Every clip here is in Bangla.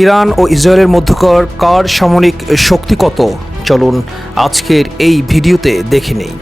ইরান ও ইসরায়েলের মধ্যকার কার সামরিক শক্তি কত? চলুন আজকের এই ভিডিওতে দেখে নেই।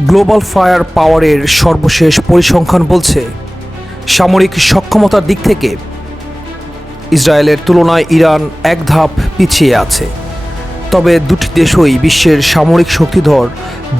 গ্লোবাল ফায়ার পাওয়ারের সর্বশেষ পরিসংখ্যান বলছে, সামরিক সক্ষমতার দিক থেকে ইসরায়েলের তুলনায় ইরান এক ধাপ পিছিয়ে আছে। তবে দুটি দেশই বিশ্বের সামরিক শক্তিধর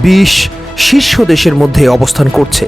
বিশ শীর্ষ দেশের মধ্যে অবস্থান করছে।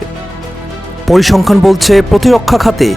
পরিসংখ্যান বলছে, প্রতিরক্ষা খাতে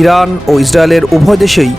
ইরান ও ইসরায়েলের উভয় দেশেই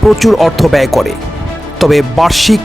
প্রচুর অর্থ ব্যয় করে। তবে বার্ষিক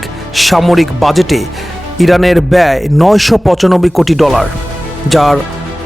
সামরিক বাজেটে ইরানের ব্যয় নয়শো পঁচানব্বই কোটি ডলার, যার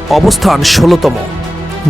অবস্থান ষোলোতম,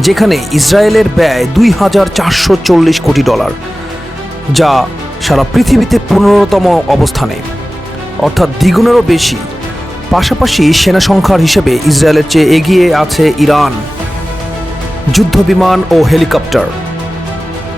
যেখানে ইসরায়েলের ব্যয় দুই হাজার চারশো চল্লিশ কোটি ডলার, যা সারা পৃথিবীতে পনেরোতম অবস্থানে। অর্থাৎ দ্বিগুণেরও বেশি। পাশাপাশি সেনা সংখ্যার হিসেবে ইসরায়েলের চেয়ে এগিয়ে আছে ইরান। যুদ্ধবিমান ও হেলিকপ্টার।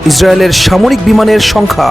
ইসরায়েলের সামরিক বিমানের সংখ্যা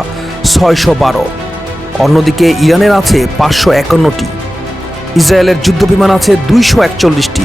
ছয়শো বারো। অন্যদিকে ইরানের আছে পাঁচশো একান্নটি। ইসরায়েলের যুদ্ধবিমান আছে দুইশো একচল্লিশটি,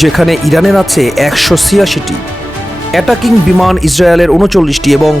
যেখানে ইরানের আছে একশো ছিয়াশিটি। অ্যাটাকিং বিমান ইসরায়েলের উনচল্লিশটি এবং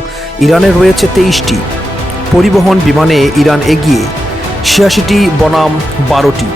ইরানের রয়েছে তেইশটি। পরিবহন বিমানে ইরান এগিয়ে ছিয়াশিটি, বনাম বারোটি।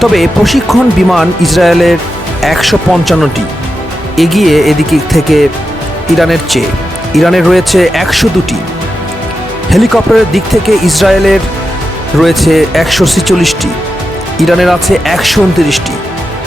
তবে প্রশিক্ষণ বিমান ইসরায়েলের একশো পঞ্চান্নটি। এগিয়ে এদিকে থেকে ইরানের চেয়ে। ইরানের রয়েছে একশো দুটি। হেলিকপ্টারের দিক থেকে ইসরায়েলের রয়েছে একশো ছেচল্লিশটি। ইরানের আছে একশো উনত্রিশটি।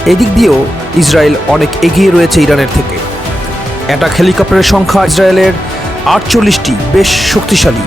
এদিক দিয়েও ইসরায়েল অনেক এগিয়ে রয়েছে ইরানের থেকে। অ্যাটাক হেলিকপ্টারের সংখ্যা ইসরায়েলের আটচল্লিশটি, বেশ শক্তিশালী,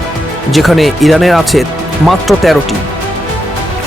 যেখানে ইরানের আছে মাত্র তেরোটি।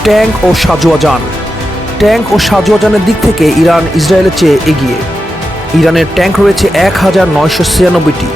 ট্যাঙ্ক ও সাজোয়া যান ট্যাঙ্ক ও সাজোয়া যানের দিক থেকে ইরান ইসরায়েলের চেয়ে এগিয়ে। ইরানের ট্যাঙ্ক রয়েছে এক হাজার নয়শো ছিয়ানব্বইটি,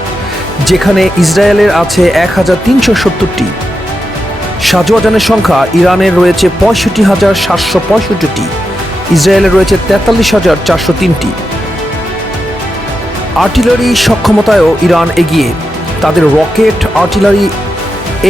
যেখানে ইসরায়েলের আছে এক হাজার তিনশো সত্তরটি। সাজোয়াজানের সংখ্যা ইরানের রয়েছে পঁয়ষট্টি হাজার সাতশো পঁয়ষট্টিটি, ইসরায়েলের রয়েছে তেতাল্লিশ হাজার চারশো তিনটি। আর্টিলারি সক্ষমতায়ও ইরান এগিয়ে। তাদের রকেট আর্টিলারি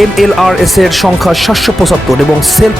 এমএলআরএস এর সংখ্যা সাতশো পঁচাত্তর এবং সেলফ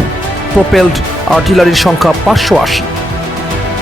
প্রোপেলড আর্টিলারির সংখ্যা পাঁচশো আশি।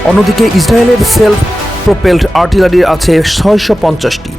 অন্যদিকে ইসরায়েলের সেলফ প্রোপেলড আর্টিলারি আছে ছয়শো পঞ্চাশটি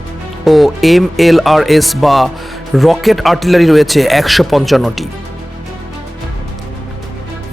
ও এমএলআরএস বা রকেট আর্টিলারি রয়েছে একশো পঞ্চান্নটি।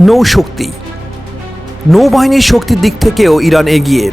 নৌশক্তি। নৌবাহিনীর শক্তির দিক থেকেও ইরান এগিয়ে।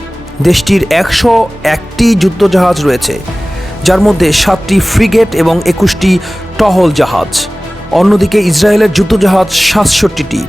দেশটির একশো একটি যুদ্ধজাহাজ রয়েছে, যার মধ্যে সাতটি ফ্রিগেট এবং একুশটি টহল জাহাজ। অন্যদিকে ইসরায়েলের যুদ্ধজাহাজ সাতষট্টিটি,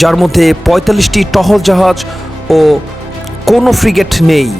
যার মধ্যে পঁয়তাল্লিশটি টহল জাহাজ ও কোনো ফ্রিগেট নেই।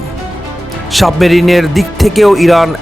সাবমেরিনের দিক থেকেও ইরান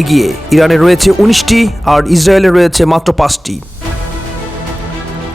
এগিয়ে। ইরানে রয়েছে উনিশটি আর ইসরায়েলে রয়েছে মাত্র পাঁচটি।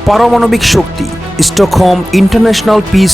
পারমাণবিক শক্তি, স্টকহোম ইন্টারন্যাশনাল পিস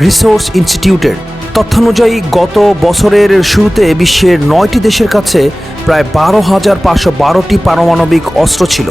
রিসোর্স ইনস্টিটিউটের। তথ্যানুযায়ী, গত বছরের শুরুতে বিশ্বের নয়টি দেশের কাছে প্রায় বারো হাজার পাঁচশো বারোটি পারমাণবিক অস্ত্র ছিল।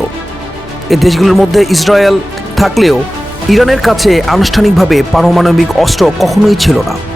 এ দেশগুলোর মধ্যে ইসরায়েল থাকলেও ইরানের কাছে আনুষ্ঠানিকভাবে পারমাণবিক অস্ত্র কখনোই ছিল না।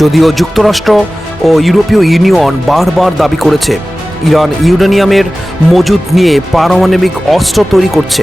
যদিও যুক্তরাষ্ট্র ও ইউরোপীয় ইউনিয়ন বারবার দাবি করেছে, ইরান ইউরেনিয়ামের মজুদ নিয়ে পারমাণবিক অস্ত্র তৈরি করছে।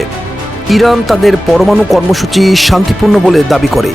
ইরান তাদের পরমাণু কর্মসূচি শান্তিপূর্ণ বলে দাবি করে।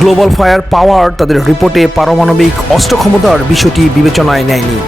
গ্লোবাল ফায়ার পাওয়ার তাদের রিপোর্টে পারমাণবিক অস্ত্র ক্ষমতার বিষয়টি বিবেচনায় নেয়নি।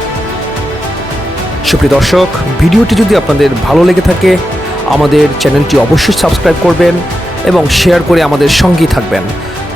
সুপ্রিয় দর্শক, ভিডিওটি যদি আপনাদের ভালো লেগে থাকে, আমাদের চ্যানেলটি অবশ্যই সাবস্ক্রাইব করবেন এবং শেয়ার করে আমাদের সঙ্গেই থাকবেন।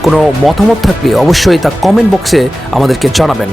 কোনো মতামত থাকলে অবশ্যই তা কমেন্ট বক্সে আমাদেরকে জানাবেন।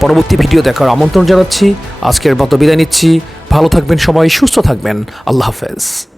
পরবর্তী ভিডিও দেখার আমন্ত্রণ জানাচ্ছি। আজকের মতো বিদায় নিচ্ছি। ভালো থাকবেন সবাই, সুস্থ থাকবেন। আল্লাহ হাফেজ।